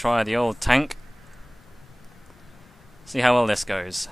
try the old tank. See how well this goes.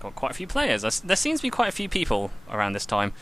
Got quite a few players. There seems to be quite a few people around this time.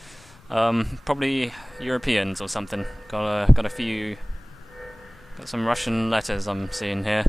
Um, probably Europeans or something. Got a got a few. Got some Russian letters I'm seeing here.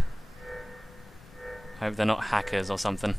Hope they're not hackers or something.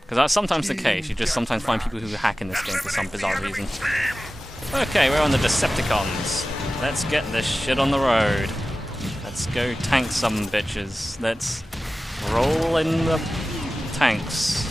Because that's sometimes the case. You just sometimes find people who hack in this game for some bizarre reason. Okay, we're on the Decepticons. Let's get this shit on the road. Let's go tank some bitches. Let's roll in the tanks.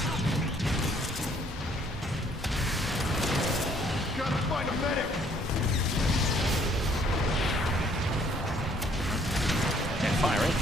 Okay, firing.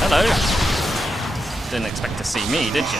Hello. Didn't expect to see me, did you?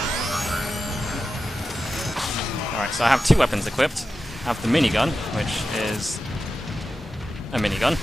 Alright, so I have two weapons equipped. Have the minigun, which is a minigun.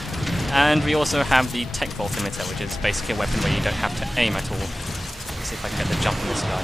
And we also have the tech volt emitter, which is basically a weapon where you don't have to aim at all. Let's see if I can get the jump on this guy.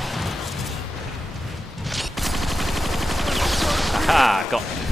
Aha! Got him.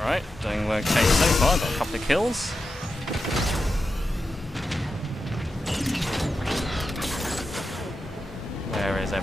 Alright, doing okay so far. Got a couple of kills.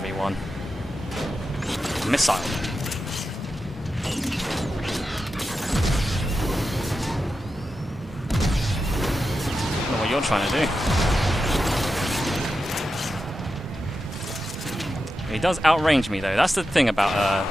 Is everyone? Missile. What you're trying to do. He does outrange me though. That's the thing about uh,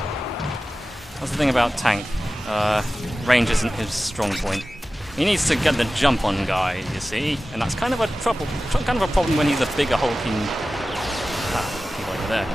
that's the thing about tank. Uh, range isn't his strong point. He needs to get the jump on guy, you see, and that's kind of a trouble, kind of a problem when he's a bigger hulking over there.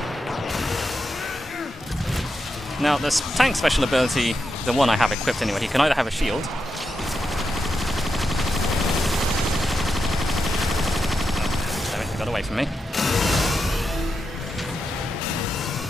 Now, this tank special ability, the one I have equipped anyway, he can either have a shield. Damn it, he got away from me.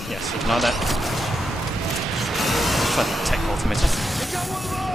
Yes, he can either try the tech ultimate.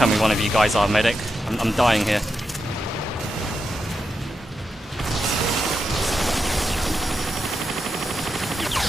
Tell me one of you guys are a medic. I'm, I'm dying here.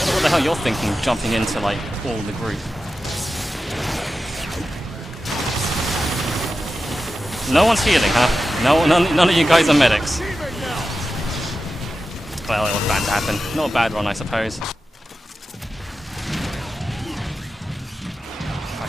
What the hell you're thinking, jumping into like all the group? No one's healing, huh? No, none, none of you guys are medics. Well, it was bound to happen. Not a bad run, I suppose.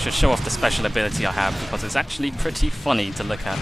Should show off the special ability I have because it's actually pretty funny to look at.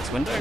This window.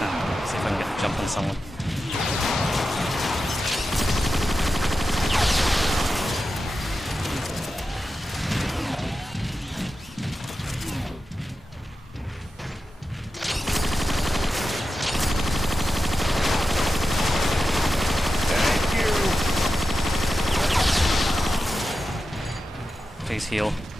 Ah, see if I can get a jump on someone.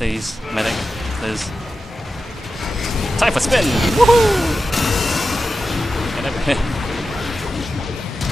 Please, medic. Please. Time for spin! Woohoo! Get over here.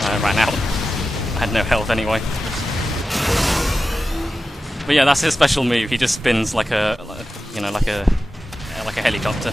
I ran out. I had no health anyway. But yeah, that's his special move. He just spins like a, like, you know, like a, like a helicopter.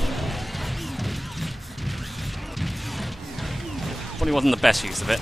Probably wasn't the best use of it.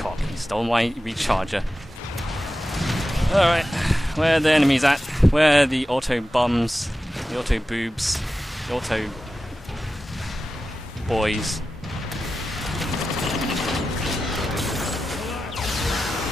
Cock, he stole my recharger. Alright, where are the enemies at? Where are the auto bombs, the auto boobs, the auto boys? I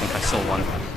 think I saw one.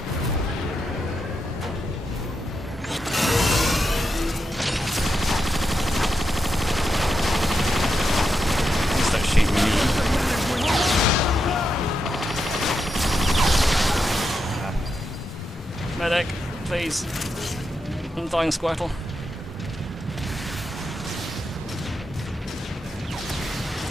Dying, Squirtle.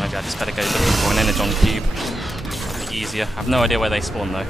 Maybe I just better go looking for an Energon cube. Be easier. I have no idea where they spawn though.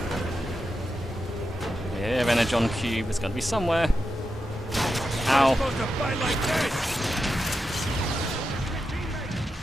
Yeah, Energon cube is going to be somewhere. Ow.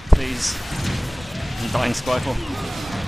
Please. I'm dying, Squirtle.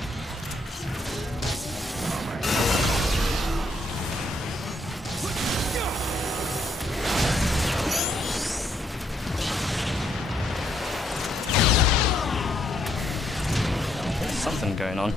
Going on.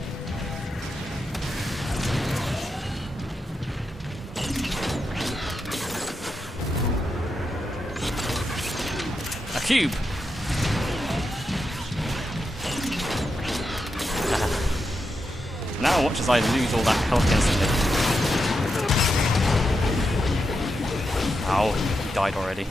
A cube! Now watch as I lose all that health instantly. Ow, he died already.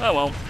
Oh well.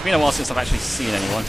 It's been a while since I've actually seen anyone.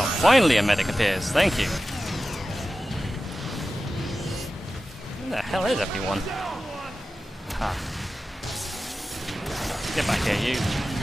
Oh, finally a medic appears, thank you. Where the hell is everyone? Get back here, you.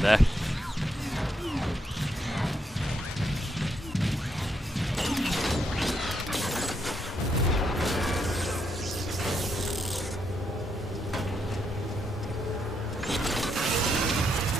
There.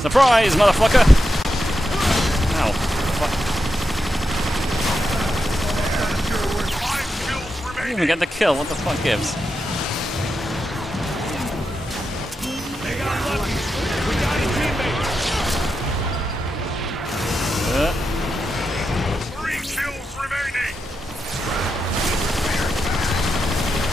Surprise, motherfucker! Ow. Fuck. I didn't even get the kill, what the fuck gives?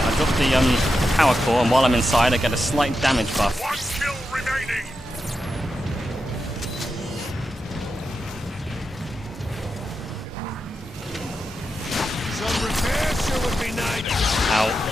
Yeah, I dropped the um, power core, and while I'm inside, I get a slight damage buff. One kill remaining. Some repairs sure would be nice. Ow.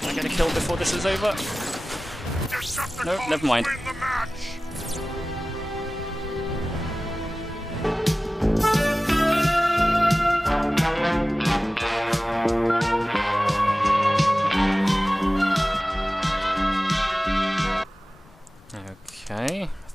Can I get a kill before this is over? Decepticons Nope, never mind.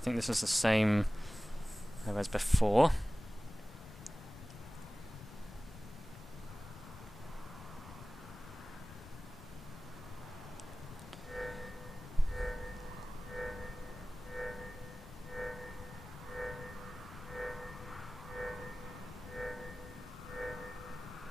I think this is the same as before.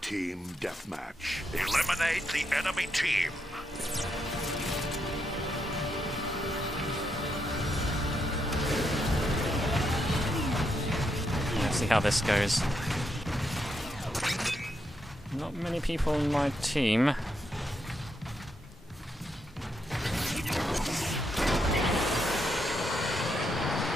Team deathmatch. Eliminate the enemy team. See how this goes. Not many people in my team.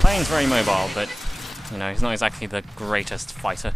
Playing's very mobile, but you know, he's not exactly the greatest fighter.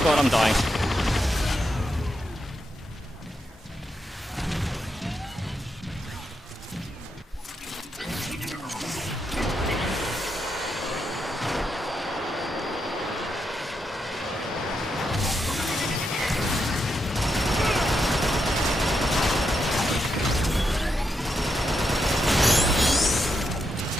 Oh god, I'm dying.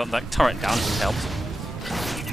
Got that turret down, which helped.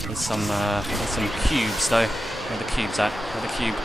With some, uh, with some cubes, though. Where the cube's at? Where the cube?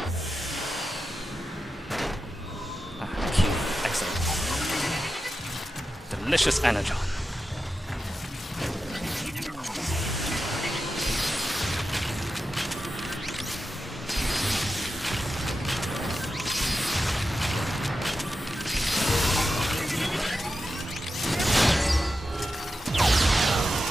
Ah, cube. Excellent. Delicious energon.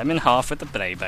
Cut him in half with the Blade.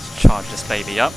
Let's charge this baby up.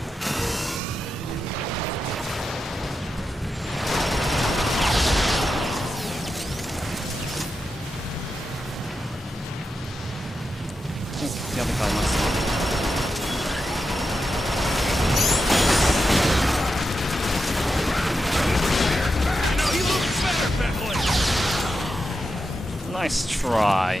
Nice try.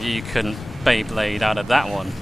You couldn't Beyblade out of that one.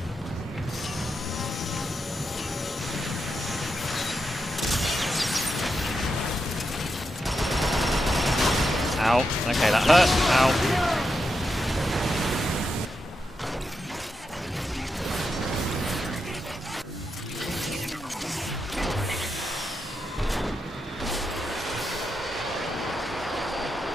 Ow. Okay, that hurt.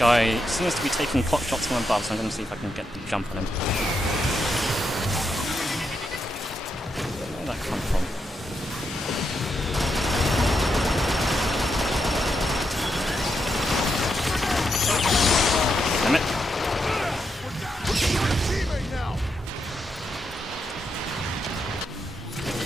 Guy seems to be taking pot shots from above, so I'm going to see if I can get the jump on him. Where did that come from? Damn it.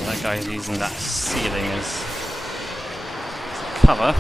That guy's using that ceiling as cover.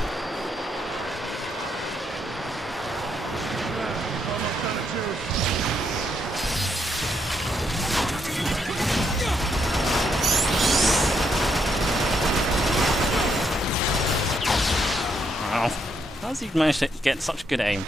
How's he managed to get such good aim?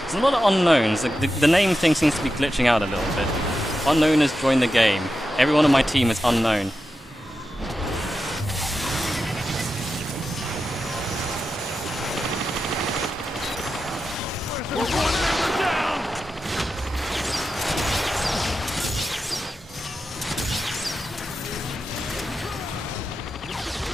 There's a lot of unknowns. The, the, the name thing seems to be glitching out a little bit. Unknown has joined the game. Everyone on my team is unknown.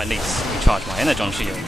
At least recharge my Energon shield.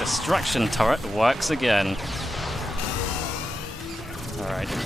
Distraction turret works again. Alright.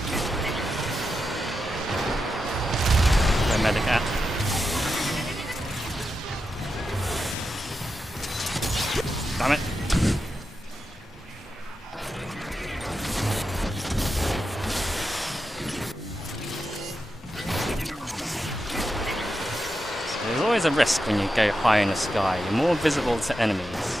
When you go high in the sky. You're more visible to enemies.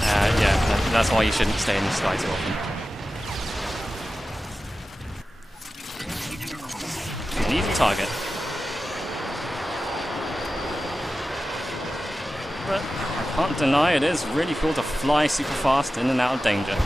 Uh, that's why you shouldn't stay in the sky too often. An easy target. But I can't deny it is really cool to fly super fast in and out of danger.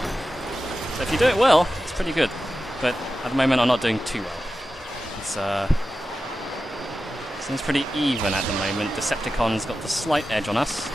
So if you do it well, it's pretty good. But at the moment I'm not doing too well. It's uh seems pretty even at the moment. Decepticon's got the slight edge on us.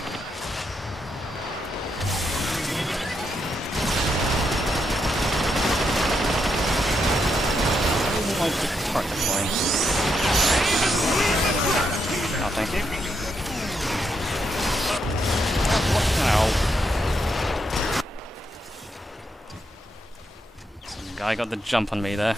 Guy got the jump on me there.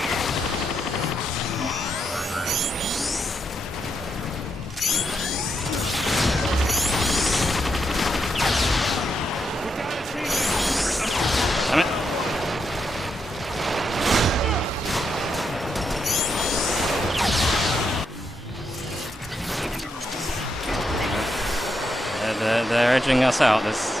They're, edging us out. This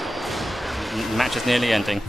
match is nearly ending.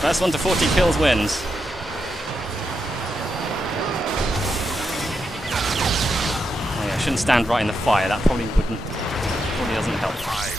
First one to 40 kills wins. Oh yeah, I shouldn't stand right in the fire. That probably wouldn't. Probably doesn't help.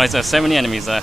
Realize there were so many enemies there.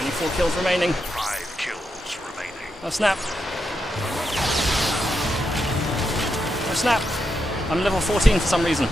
Only four kills remaining. Five kills remaining. Oh snap! Oh snap! I'm level 14 for some reason.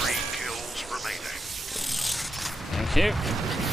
Three kills remaining. Thank you.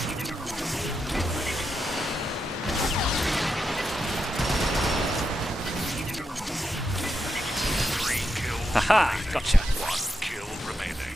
Haha! Gotcha.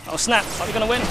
Oh snap! Are we gonna win?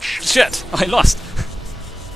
Shit! I lost!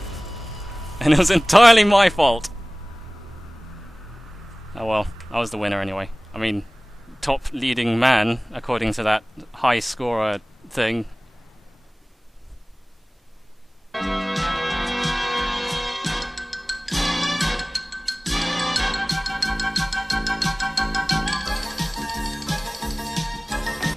and it was entirely my fault! Oh well, I was the winner anyway. I mean, top leading man, according to that high scorer thing.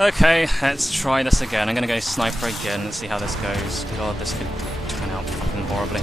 Okay, let's try this again. I'm gonna go sniper again and see how this goes. God, this could turn out fucking horribly.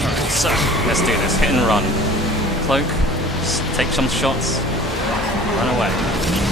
Alright, so, let's do this. Hit and run. Cloak, take some shots, run away.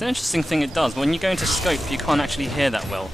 It's an interesting thing it does. When you go into scope, you can't actually hear that well.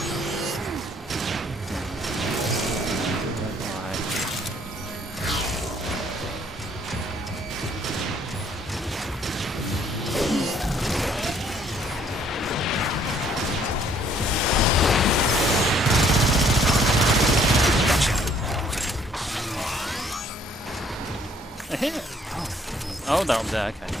They're there, okay.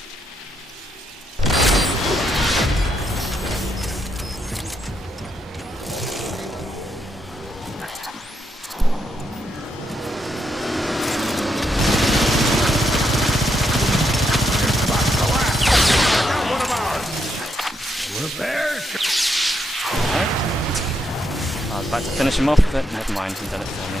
Mind, he done it for me.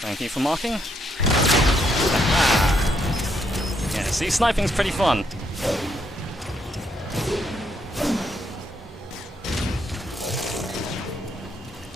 Thank you for marking. Ah. yeah, see, sniping's pretty fun.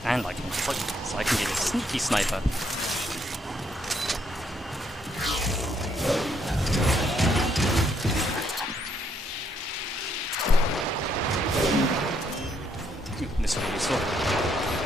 And I can so I can be a sneaky sniper.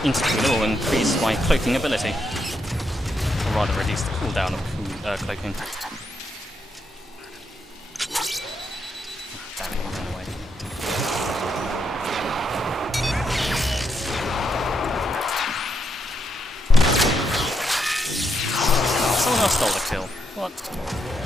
Instantly will increase my cloaking ability. Or rather, reduce the cooldown of cool, uh, cloaking. Someone else stole the kill. What?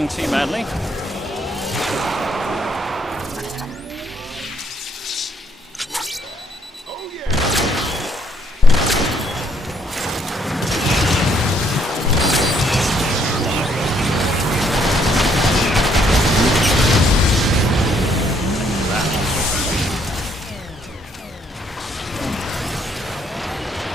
Not doing too badly.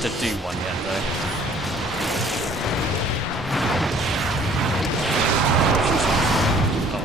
To do one yet though. Oh.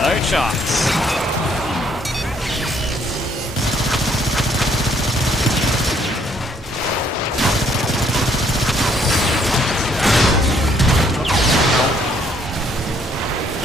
No chance.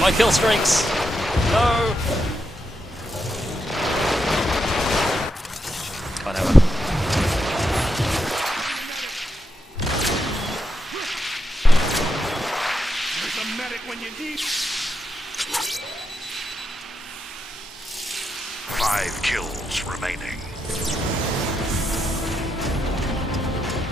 My kill streaks!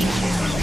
Yeah.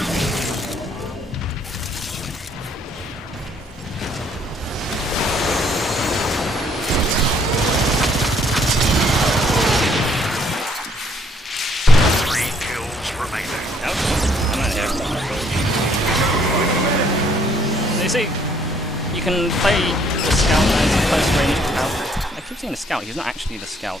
Scout, he's not actually the scout.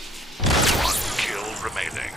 One kill remaining.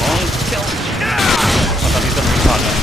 One kill. I thought he was going to be partner.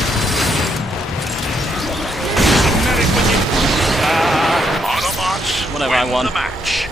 Autobots Whatever, I win won. the match.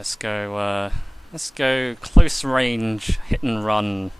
Let's go, uh, let's go close range, hit and run,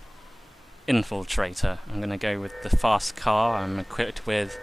infiltrator. I'm gonna go with the fast car. I'm equipped with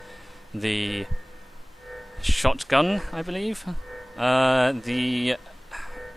the shotgun, I believe. Uh, the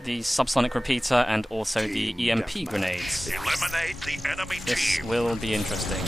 the subsonic repeater and also the EMP deathmatch. grenades. Eliminate the enemy This team. will be interesting.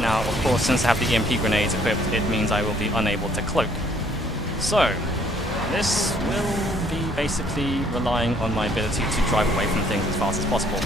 Now, of course, since I have the EMP grenades equipped, it means I will be unable to cloak. So, this will basically relying on my ability to drive away from things as fast as possible.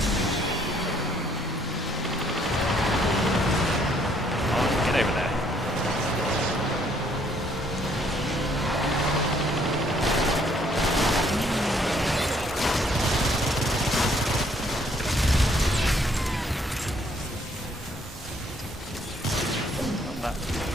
Get over there.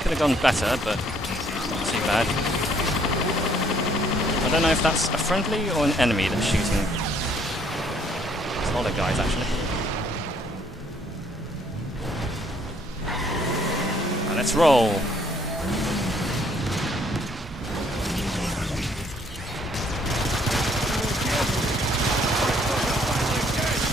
Could have gone better, but not too bad. I don't know if that's a friendly or an enemy that's shooting. It's a lot of guys, actually. Right, let's roll.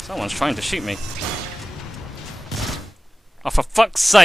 Someone's trying to shoot me. For fuck's sake!